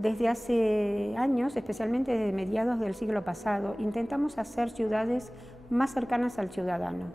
Desde hace años, especialmente desde mediados del siglo pasado, intentamos hacer ciudades más cercanas al ciudadano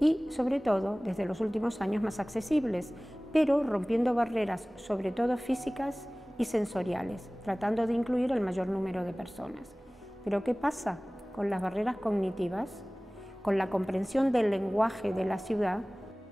y, sobre todo, desde los últimos años más accesibles, pero rompiendo barreras, sobre todo físicas y sensoriales, tratando de incluir el mayor número de personas. Pero ¿qué pasa con las barreras cognitivas? Con la comprensión del lenguaje de la ciudad.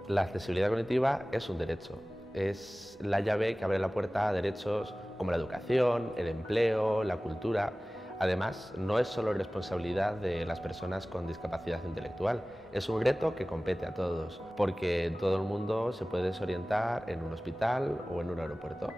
La accesibilidad cognitiva es un derecho, es la llave que abre la puerta a derechos como la educación, el empleo, la cultura. Además, no es solo responsabilidad de las personas con discapacidad intelectual, es un reto que compete a todos, porque todo el mundo se puede desorientar en un hospital o en un aeropuerto.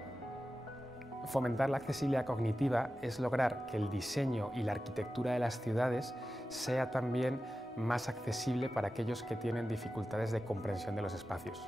Fomentar la accesibilidad cognitiva es lograr que el diseño y la arquitectura de las ciudades sea también más accesible para aquellos que tienen dificultades de comprensión de los espacios.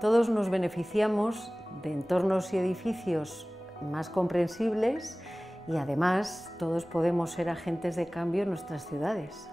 Todos nos beneficiamos de entornos y edificios más comprensibles y además todos podemos ser agentes de cambio en nuestras ciudades.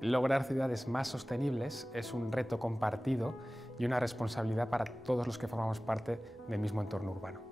Lograr ciudades más sostenibles es un reto compartido y una responsabilidad para todos los que formamos parte del mismo entorno urbano.